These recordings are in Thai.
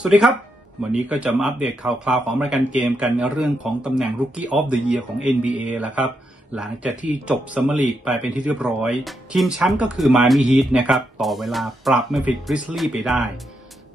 สวัสดีครับ วันนี้ก็จะมาอัปเดตข่าวคราวของรายการเกมกันในเรื่องของตำแหน่ง Rookie of the Year ของ NBA แล้วครับ หลังจากที่จบ Summer League ไปเป็นที่เรียบร้อย ทีมแชมป์ก็คือ Miami Heat นะครับ ต่อเวลาปราบ Memphis Grizzlies ไปได้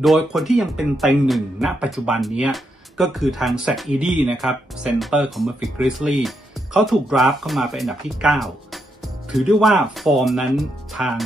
โดยคนที่ยังเป็นเต็งหนึ่งณปัจจุบันนี้ก็คือทาง Zach Edey นะครับ center ของ Memphis Grizzlies เขาถูก draft เข้ามาเป็นอันดับที่ 9 ถือได้ว่าฟอร์มนั้นทาง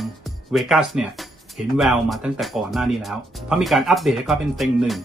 Vegas เนี่ย เห็นแววมาตั้งแต่ก่อนหน้านี้แล้ว เพราะมีการอัปเดตให้เป็นเต็งหนึ่ง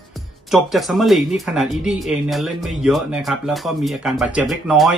จบจาก Summer League นี่ขนาด Edey เองเนี่ยเล่นไม่เยอะนะครับ แล้วก็มีอาการบาดเจ็บเล็กน้อย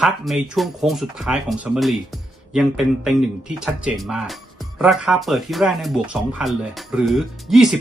พักในช่วงโค้งสุดท้ายของ Summer League ยังเป็นเต็งหนึ่งที่ชัดเจนมาก ราคาเปิดที่แรกในบวก 2,000 เลย หรือ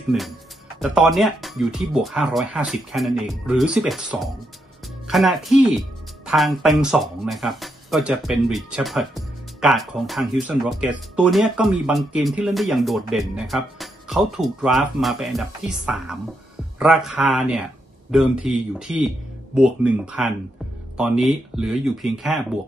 21 แต่ตอนนี้อยู่ที่บวก 550 แค่นั้นเอง หรือ 11.2 ขณะที่ทางเต็ง2นะครับก็จะเป็นริชเชพ p ร์ด กาดของทาง Houston Rockets ตัวนี้ก็มีบางเกมที่เล่นได้อย่างโดดเด่นนะครับ เขาถูกดราฟมาเป็นอันดับที่ 3 ราคาเนี่ยเดิมทีอยู่ที่บวก 1,000 ตอนนี้เหลืออยู่เพียงแค่บวก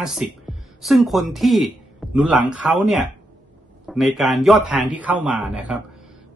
650 ซึ่งคนที่หนุนหลังเขาเนี่ยในการยอดแทงที่เข้ามานะครับ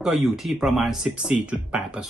ก็อยู่ที่ประมาณ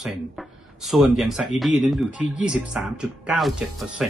14.8%ส่วนอย่างซาอิดีนั้นอยู่ที่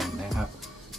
23.97%นะครับ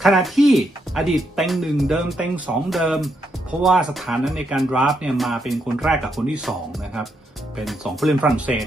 ขณะที่อดีตเต็งหนึ่งเดิมเต็งสองเดิม เพราะว่าสถานะในการ draft เนี่ยมาเป็นคนแรกกับคนที่2นะครับ เป็น2ผู้เล่นฝรั่งเศส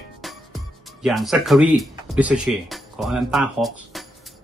อย่าง Zaccharie Risacher ของ Atlanta Hawks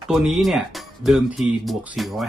ตัวนี้เนี่ยเดิมทีบวก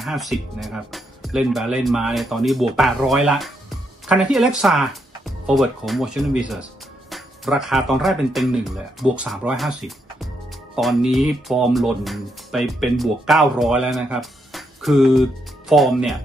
450 นะครับ เล่นไปเล่นมาเนี่ยตอนนี้บวก 800 ละ ขณะที่ Alex Sarr forward ของ Washington Wizards ราคาตอนแรกเป็นเต็งหนึ่งเลยบวก 350 ตอนนี้ฟอร์มหล่นไปเป็นบวก 900 แล้วนะครับ คือฟอร์มเนี่ย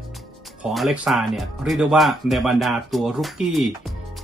ของอเล็กซาเนี่ย เรียกได้ว่าในบรรดาตัว rookie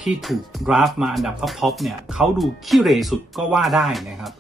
ที่ถูก draft มาอันดับ top เนี่ยเขาดูขี้เหร่สุดก็ว่าได้นะครับ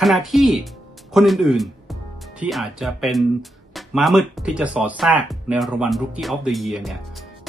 ขณะที่คนอื่นๆที่อาจจะเป็นม้ามืดที่จะสอดแทรกในรางวัล Rookie of the Year เนี่ย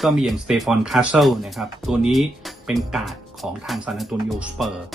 ก็มีอย่าง Stephon Castle นะครับ ตัวนี้เป็นกาดของทาง San Antonio Spurs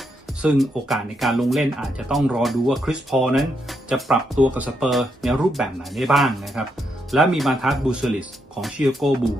ซึ่งโอกาสในการลงเล่นอาจจะต้องรอดูว่า Chris Paul นั้นจะปรับตัวกับสเปอร์ในรูปแบบไหนได้บ้างนะครับ และมี Matas Buzelis ของ Chicago Bulls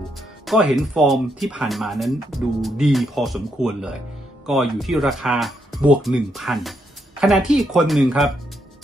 ก็เห็นฟอร์มที่ผ่านมานั้นดูดีพอสมควรเลย ก็อยู่ที่ราคาบวก 1,000 ขณะที่คนหนึ่งครับ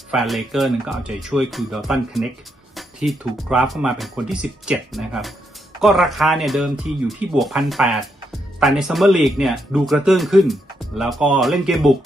แฟนเลเกองก็เอาใจช่วยคือ Dalton Knecht ที่ถูก draft เข้ามาเป็นคนที่ 17 นะครับ ก็ราคาเนี่ยเดิมที่อยู่ที่บวก 1 8 0 0 แต่ในซัมเมอร์ลีกเนี่ยดูกระเตื้องขึ้น แล้วก็เล่นเกมบุก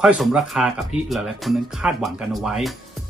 ค่อยสมราคากับที่หลายๆคนนั้นคาดหวังกันเอาไว้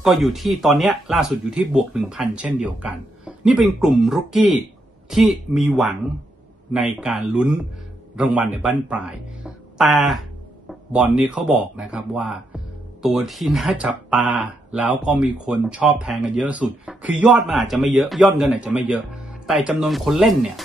ก็อยู่ที่ตอนนี้ล่าสุดอยู่ที่บวก 1,000 เช่นเดียวกัน นี่เป็นกลุ่มรุกกี้ที่มีหวังในการลุ้นรางวัลในบ้านปลาย แต่บอลนี้เขาบอกนะครับว่า ตัวที่น่าจับตาแล้วก็มีคนชอบแพงกันเยอะสุด คือยอดมันอาจจะไม่เยอะยอดเงินอาจจะไม่เยอะ แต่จำนวนคนเล่นเนี่ย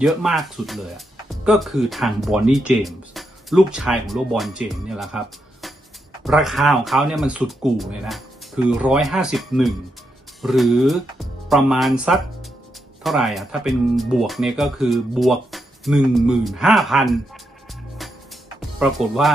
เยอะมากสุดเลย ก็คือทางบอนนี่เจมส์ ลูกชายของโลบอลเจนเนี่ยแหละครับ ราคาของเขาเนี่ยมันสุดกู่เลยนะ คือ 151 หรือประมาณสักเท่าไหร่อะถ้าเป็นบวกเนี่ยก็คือบวก 15,000 ปรากฏว่า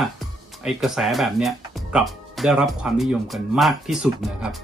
ไอ้กระแสแบบเนี้ยกลับได้รับความนิยมกันมากที่สุดนะครับ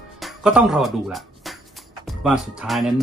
ก็ต้องรอดูแหละว่าสุดท้ายนั้น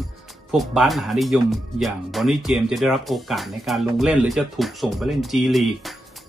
พวกบ้านมหานิยมอย่างบอนนี่เจมจะได้รับโอกาสในการลงเล่น หรือจะถูกส่งไปเล่นจีลี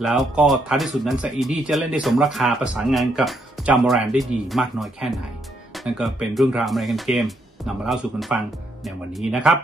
แล้วก็ท้ายที่สุดนั้นซาอีดีจะเล่นได้สมราคาประสานงานกับจามอรนได้ดีมากน้อยแค่ไหน นั่นก็เป็นเรื่องราวอเมริกันเกมนำมาเล่าสู่กันฟังในวันนี้นะครับ